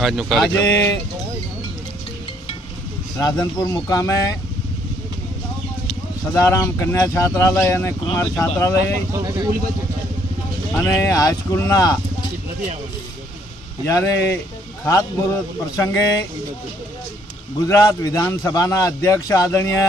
આજે રાધનપુર મુકામે સદારામ કન્યા છાત્રાલય અને કુમાર છાત્રાલય અને હાઈસ્કૂલના જ્યારે ખાતમુહૂર્ત પ્રસંગે ગુજરાત વિધાનસભાના અધ્યક્ષ આદરણીય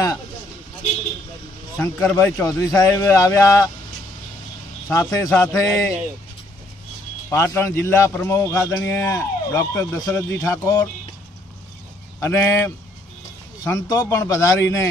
શંકરભાઈ ચૌધરી સાહેબ આવ્યા. સાથે સાથે પાટણ જિલ્લા પ્રમુખ આદરણીય ડૉક્ટર દશરથજી ઠાકોર અને સંતો પણ પધારીને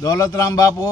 દોલતરામ બાપુ,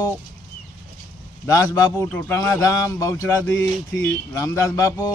દાસ બાપુ ટોટાણા ધામ બહુચરાદીથી રામદાસ બાપુ,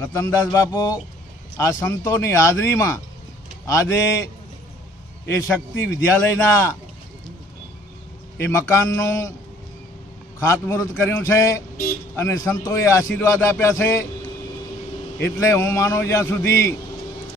રતનદાસ બાપુ, આ સંતોની હાજરીમાં આજે એ શક્તિ વિદ્યાલયના એ મકાનનું ખાતમુહૂર્ત કર્યું છે અને સંતોએ આશીર્વાદ આપ્યા છે. એટલે હું માનું જ્યાં સુધી